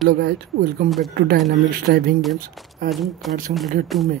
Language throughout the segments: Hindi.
Hello guys welcome back to dynamics driving games आज हम कार सिमुलेटर टू में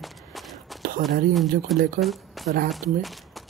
फरारी एंजो को लेकर रात में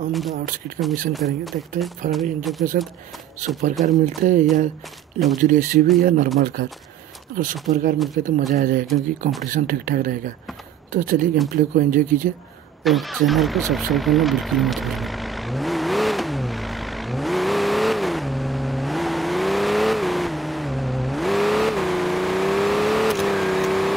ऑन द आउटस्किट का मिशन करेंगे। देखते हैं फरारी एंजो के साथ सुपर कार मिलते हैं या लग्जरी एस या नॉर्मल कार अगर सुपर कार मिलते तो मज़ा आ जाएगा क्योंकि कंपटीशन ठीक ठाक रहेगा। तो चलिए गेम प्ले को एंजॉय कीजिए और चैनल को सब्सक्राइब करना बिल्कुल मत भूलिए।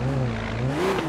Mm-hmm.